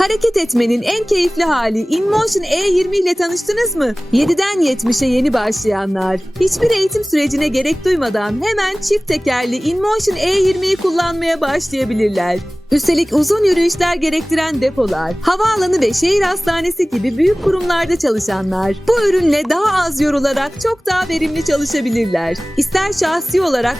Hareket etmenin en keyifli hali InMotion E20 ile tanıştınız mı? 7'den 70'e yeni başlayanlar. Hiçbir eğitim sürecine gerek duymadan hemen çift tekerli InMotion E20'yi kullanmaya başlayabilirler. Üstelik uzun yürüyüşler gerektiren depolar, havaalanı ve şehir hastanesi gibi büyük kurumlarda çalışanlar bu ürünle daha az yorularak çok daha verimli çalışabilirler. İster şahsi olarak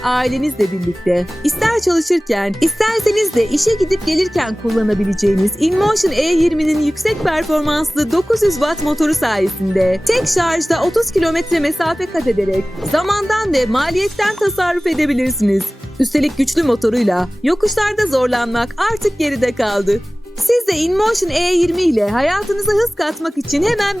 ailenizle birlikte, ister çalışırken, isterseniz de işe gidip gelirken kullanabileceğiniz InMotion E20'nin yüksek performanslı 900 watt motoru sayesinde tek şarjda 30 kilometre mesafe kat ederek zamandan ve maliyetten tasarruf edebilirsiniz. Üstelik güçlü motoruyla yokuşlarda zorlanmak artık geride kaldı. Siz de InMotion E20 ile hayatınıza hız katmak için hemen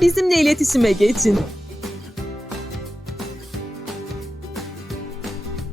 bizimle iletişime geçin.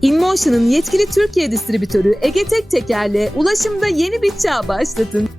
InMotion'ın yetkili Türkiye distribütörü Ege Tek Teker'le ulaşımda yeni bir çağ başlatın.